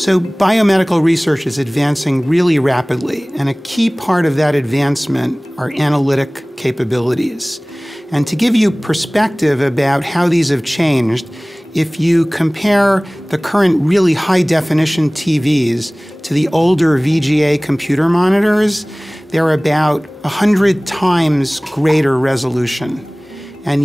So, biomedical research is advancing really rapidly, and a key part of that advancement are analytic capabilities. And to give you perspective about how these have changed, if you compare the current really high definition TVs to the older VGA computer monitors, they're about 100 times greater resolution. And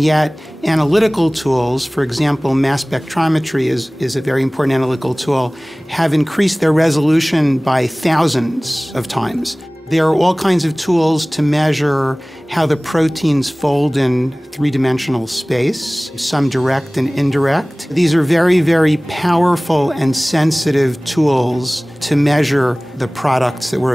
yet, analytical tools, for example, mass spectrometry is, is a very important analytical tool, have increased their resolution by thousands of times. There are all kinds of tools to measure how the proteins fold in three dimensional space, some direct and indirect. These are very, very powerful and sensitive tools to measure the products that we're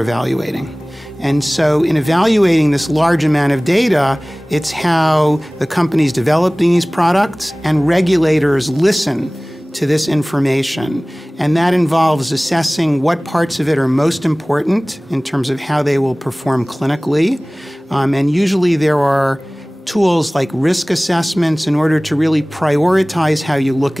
evaluating. And so, in evaluating this large amount of data, it's how the companies developing these products and regulators listen to this information. And that involves assessing what parts of it are most important in terms of how they will perform clinically. Um, and usually there are tools like risk assessments in order to really prioritize how you look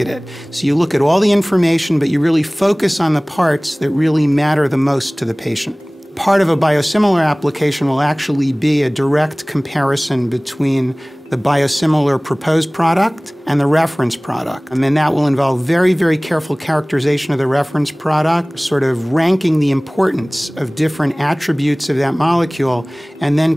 at it. So you look at all the information, but you really focus on the parts that really matter the most to the patient part of a biosimilar application will actually be a direct comparison between the biosimilar proposed product and the reference product. And then that will involve very, very careful characterization of the reference product, sort of ranking the importance of different attributes of that molecule, and then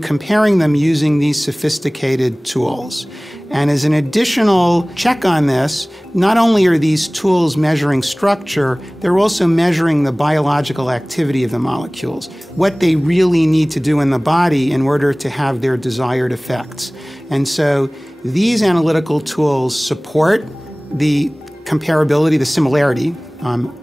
comparing them using these sophisticated tools. And as an additional check on this, not only are these tools measuring structure, they're also measuring the biological activity of the molecules, what they really need to do in the body in order to have their desired effects. And so these analytical tools support the comparability, the similarity um,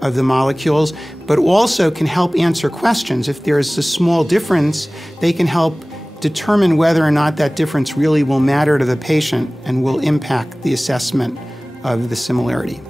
of the molecules, but also can help answer questions. If there's a small difference, they can help determine whether or not that difference really will matter to the patient and will impact the assessment of the similarity.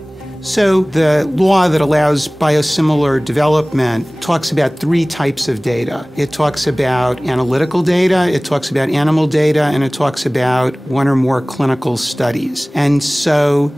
So, the law that allows biosimilar development talks about three types of data. It talks about analytical data, it talks about animal data, and it talks about one or more clinical studies. And so,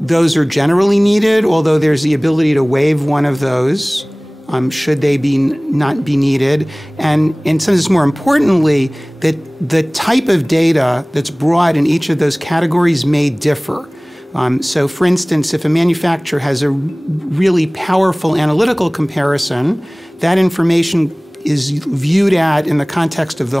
those are generally needed, although there's the ability to waive one of those um, should they be not be needed, and in some sense, more importantly, that the type of data that's brought in each of those categories may differ. Um, so, for instance, if a manufacturer has a really powerful analytical comparison, that information is viewed at in the context of the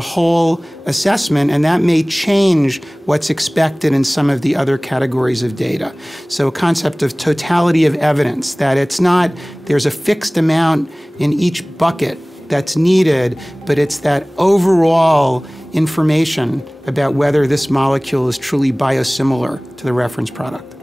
whole assessment, and that may change what's expected in some of the other categories of data. So, a concept of totality of evidence that it's not there's a fixed amount in each bucket that's needed, but it's that overall information about whether this molecule is truly biosimilar to the reference product.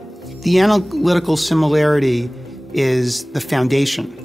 The analytical similarity is the foundation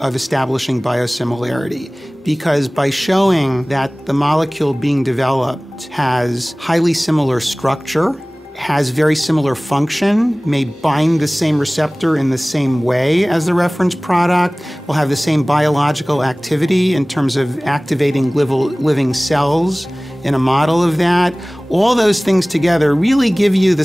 of establishing biosimilarity because by showing that the molecule being developed has highly similar structure, has very similar function, may bind the same receptor in the same way as the reference product, will have the same biological activity in terms of activating living cells in a model of that. All those things together really give you the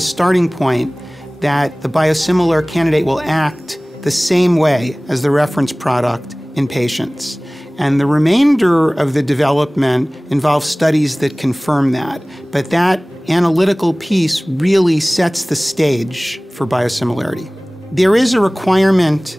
starting point that the biosimilar candidate will act the same way as the reference product in patients. And the remainder of the development involves studies that confirm that. But that analytical piece really sets the stage for biosimilarity. There is a requirement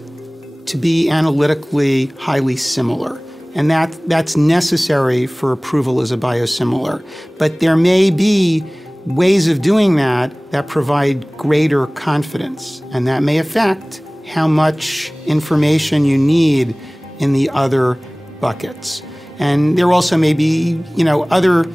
to be analytically highly similar, and that, that's necessary for approval as a biosimilar. But there may be ways of doing that that provide greater confidence, and that may affect how much information you need in the other buckets. And there also may be, you know, other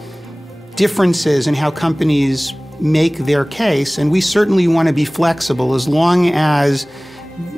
differences in how companies make their case, and we certainly want to be flexible as long as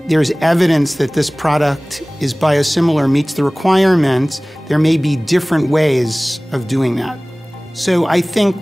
there's evidence that this product is biosimilar, meets the requirements, there may be different ways of doing that. So I think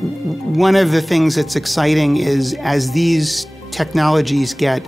one of the things that's exciting is as these technologies get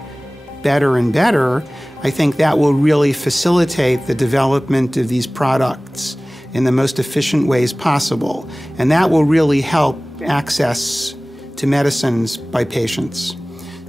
better and better, I think that will really facilitate the development of these products in the most efficient ways possible. And that will really help access to medicines by patients.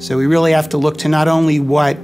So we really have to look to not only what,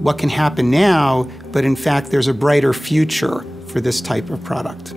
what can happen now, but in fact, there's a brighter future for this type of product.